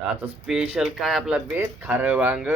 तर आता स्पेशल काय आपला बेत? खारं वांग.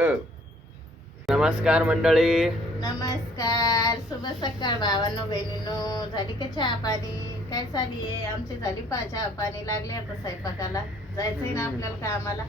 नमस्कार मंडळी. नमस्कार. शुभ सकाळ भावांनो बहिणीनो. झाली का चहा पाणी? काय चालली आहे? आमची झाली पा चहा पाणी लागले आता स्वयंपाकाला. जायचंय ना आपल्याला कामाला.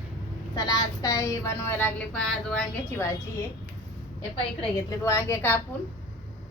चला आज काय बनवायला लागले? पा आज वांग्याची भाजी आहे. हे पा इकडे घेतले वांगे कापून.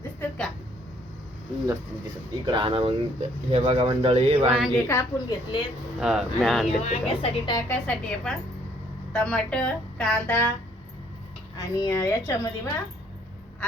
दिसतात का? नसतील दिसत इकडं आणा मग. हे बघा मंडळी वांगे वांगी. कापून घेतलेत. हा मी आणि आणले ते काय. वांग्यासाठी टाकायसाठी आहे टमाटर कांदा आणि अं, याच्यामध्ये बा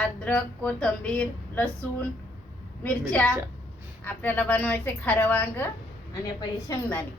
अद्रक कोथंबीर लसूण मिरच्या. आपल्याला बनवायचे खारं वांग आणि आपण हे शेंगदाणे.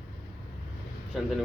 शांतने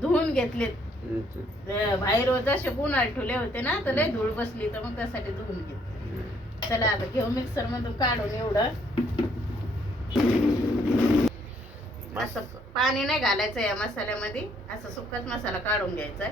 धुवून घेतलेत? अं, बाहेर जसे उन्हाळ ठेवले होते ना तर लय धूळ बसली तर मग त्यासाठी धुवून घेतले चला आता घेऊ मिक्सर मधून काढून एवढं. असं पाणी नाही घालायचं या मसाल्यामध्ये. असं सुकत मसाला काढून घ्यायचा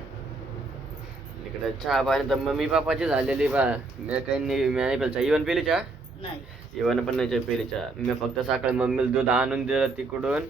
इकडे चहा पाणी तर मम्मी पप्पाची झालेली बा. मी काही नाही मी नाही पेल इवन पेली चहा? नाही. इवन पण नाही पेली चहा. मी फक्त सकाळी मम्मीला दूध आणून दिलं तिकडून.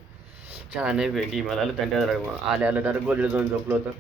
चहा नाही भेटली. मला थंडी. मग आले आलं डायरेक्ट गोदडे जाऊन झोपलो होतं.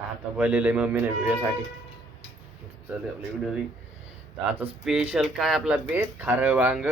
आता बोललेलं मम्मीने व्हिडिओसाठी चल आपली व्हिडिओ तर आता स्पेशल काय आपला बेत? खारं वांग.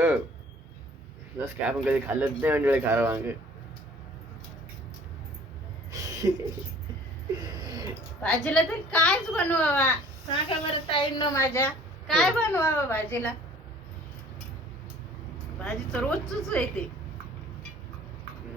जसं काय आपण कधी खाल्लंच नाही म्हणजे खारं वांग. भाजीला तर कायच बनवावा? सांगा बरं ताईंनो माझ्या. काय बनवावं भाजीला? भाजीचं रोजच येते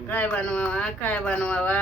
काय बनवावा? काय बनवावा?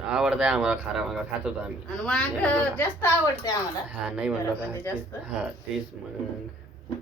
आवडतंय आम्हाला खारा वांगा खात होतो आम्ही. आणि वांग जास्त आवडते आम्हाला. हा नाही म्हणलं घरामध्ये का जास्त? हा तेच मग.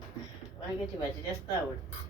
वांग्याची भाजी जास्त आवडते.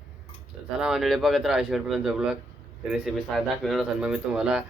तर चला मंडळी बघत राहा शेवटपर्यंत ब्लॉग रेसिपी सा दाखवणार होता मग मी तुम्हाला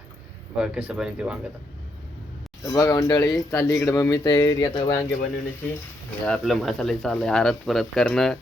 बघा कसं बनते वांग आता. तर बघा मंडळी चालली इकडे. मम्मी तयारी आता वांगे बनवण्याची. हे आपलं मसाले चाललंय आरत परत करणं.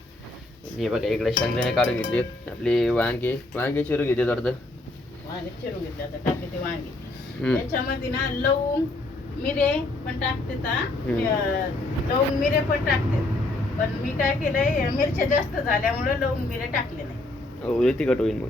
हे बघा इकडे शेंगदाणे काढून घेतलेत. आपली वांगे वांगे चिरून घेतले वाटतं. वांगे चिरून घेतले आता टाकते ते वांगे. त्याच्यामध्ये ना लवंग मिरे पण टाकते लवंग मिरे पण टाकते. पण मी काय केलंय मिरच्या जास्त झाल्यामुळे लवंग मिरे टाकले नाही. हो तिखट होईल मग.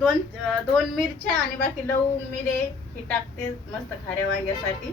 दोन दोन मिरच्या आणि बाकी लवंग मिरे हे टाकते मस्त खाऱ्या वांग्यासाठी.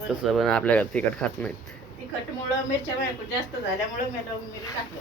तसं पण आपल्या तिखट खात नाहीत. तिखटमुळं मिरच्या बायको जास्त झाल्यामुळे मी लवंग मिरे टाकले.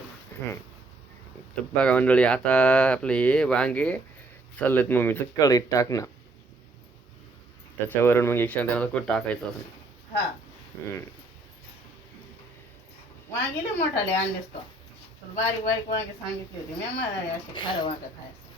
तर बघा मंडळी आता आपले हे वांगे चाललेत मम्मीचं कढईत टाकणं त्याच्यावरून मग एक शेंगदाण्याचा कूट टाकायचं असं. हा. वांगे मोठाले आणलेस तो. बारीक बारीक वांगे सांगितले होते मी मला असे खारं वांग खायचं.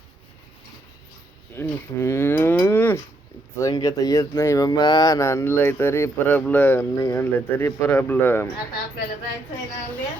संगीत येत नाही मम्मा आणि आणलंय तरी प्रॉब्लेम नाही आणलंय तरी प्रॉब्लेम आता आपल्याला जायचंय ना उद्या?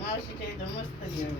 मावशीच्या इथं मस्त घेऊन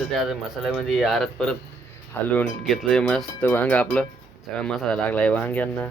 त्या मसाल्यामध्ये आरत परत हलवून घेतलंय मस्त वांग आपलं. सगळा मसाला लागलाय वांग्यांना.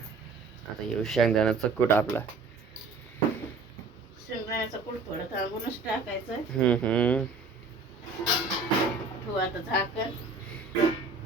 आता येऊ शेंगदाण्याचा कूट आपला. शेंगदाण्याचा कूट थोडं थांबूनच टाकायचं हम्म हम्म. ठेवू आता झाकण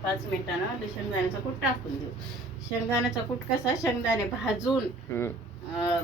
पाच मिनिटानं ते शेंगदाण्याचा कूट टाकून देऊ. शेंगदाण्याचा कूट कसा? शेंगदाणे भाजून अं,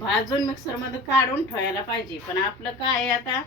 भाजून मिक्सरमध्ये काढून ठेवायला पाहिजे. पण आपलं काय आहे आता?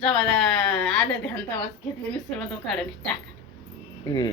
जेव्हा आलं ध्यान तेव्हाच घेतले मिक्सर मधून काढून टाका. हम्म.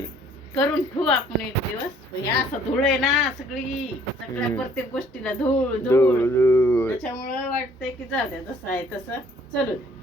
करून ठेवू आपण एक दिवस. पण हे असं धूळ आहे ना सगळी. सगळ्या हम्म. प्रत्येक गोष्टीला धूळ दूर, धूळ दूर. त्याच्यामुळं वाटतंय की जाऊ द्या जसं आहे तसं. चलू दे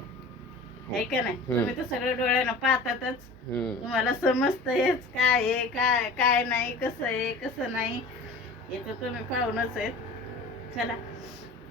आहे का नाही. तुम्ही तर सगळं डोळ्यानं पाहतातच. तुम्हाला समजतं हेच काय आहे काय काय नाही कसं आहे कसं नाही. हे तर तुम्ही पाहूनच आहेत. चला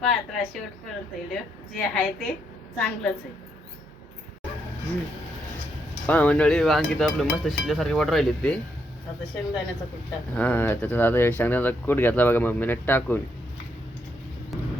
पाहत राहा शेवटपर्यंत व्हिडिओ. जे आहे ते चांगलंच आहे. पहा मंडळी वांगी तर आपलं मस्त शिजल्यासारखे वाटू राहिले ते. आता शेंगदाण्याचा कुट्टा हा त्याच्यात आता शेंगदाण्याचा कूट घेतला बघा मम्मीने टाकून.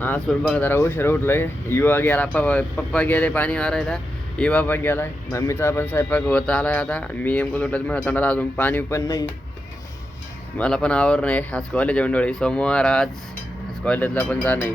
आज पण बघा जरा उशीर उठलोय. युवा गेला पप्पा पप्पा गेले पाणी मारायला युवा पण गेलाय. मम्मीचा पण स्वयंपाक होत आलाय आता. मी नेमकं उठलं माझ्या तोंडाला अजून पाणी पण नाही. मला पण आवर नाही. आज कॉलेज आहे मंडळी. सोमवार आज. आज कॉलेजला पण जा नाही.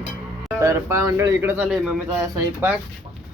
तर पा मंडळी इकडे चालू मम्मीचा स्वयंपाक.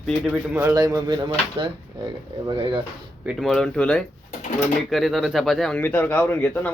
पीठ बीठ मळलंय मम्मीनं मस्त. हे हे बघा बघा, पीठ मळून ठेवलंय. मम्मी करीत तर चपात्या. मग मी तर आवरून घेतो ना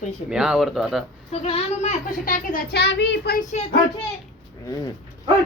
पैसे मी आवरतो आता. चावी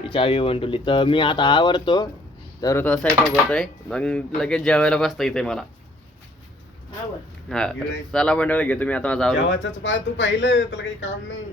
चावी वंटुली तर मी आता आवरतो. तर तो स्वयंपाक होतोय मग लगेच जेवायला बसता येते मला. हा चला मंडळी घेतो मी आता माझा पा तू पाहिलं त्याला काही काम नाही.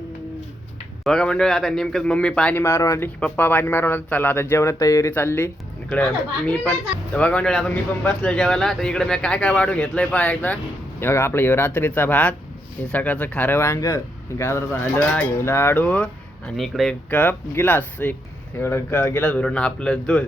बघा मंडळी आता नेमकंच मम्मी पाणी मारून आली पप्पा पाणी मारून आले. चला आता जेवण तयारी चालली. इकडे मी पण बघा मंडळी आता मी पण बसलो जेवायला. तर इकडे मी काय काय वाढून घेतलंय पा एकदा. हे बघा आपलं हे रात्रीचा भात हे सकाळचं खारं वांग गाजराचा हलवा हे लाडू आणि इकडे एक कप गिलास एक एवढं गिलास भरून आपलं दूध.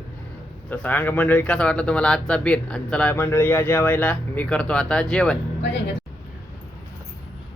तर सांगा मंडळी कसा वाटलं तुम्हाला आजचा बेत आणि चला मंडळी या जेवायला मी करतो आता जेवण.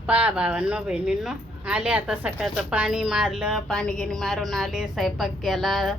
पहा भावांनो बहिणींनो आले आता सकाळचं पाणी मारलं पाणी गिनी मारून आले स्वयंपाक केला.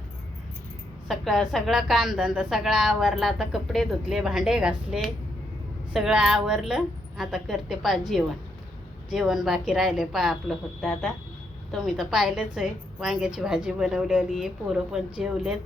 सकाळ सगळं काम धंदा सगळा आवरला. आता कपडे धुतले भांडे घासले. सगळं आवरलं. आता करते पा जेवण. जेवण बाकी राहिले पा आपलं होतं आता. तुम्ही तर पाहिलेच आहे. वांग्याची भाजी बनवलेली आहे पोरं पण जेवलेत.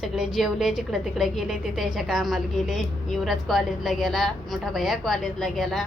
सगळे जेवले जिकडे तिकडे गेले ते त्याच्या कामाला गेले. युवराज कॉलेजला गेला मोठा भैया कॉलेजला गेला.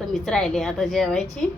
तुम्हीच राहिले आता जेवायची.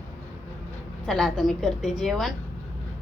चला आता मी करते जेवण.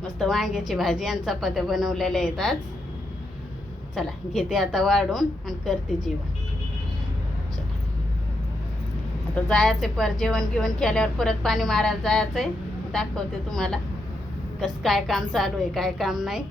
मस्त वांग्याची भाजी आणि चपात्या बनवलेल्या आहेत आज. चला घेते आता वाढून आणि करते जेवण. चला. आता जायचं पर जेवण घेऊन केल्यावर परत पाणी मारायला जायचंय. दाखवते तुम्हाला. कसं काय काम चालू आहे काय काम नाही.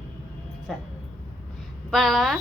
पा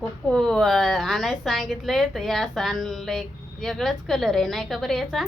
कुकू आणायला सांगितले तर या असं एक वेगळाच कलर आहे नाही का बरं याचा?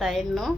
ताईंनो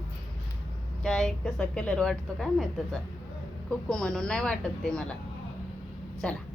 काय कसा कलर वाटतो काय माहीत त्याचा? कुकू म्हणून नाही वाटत ते मला. चला.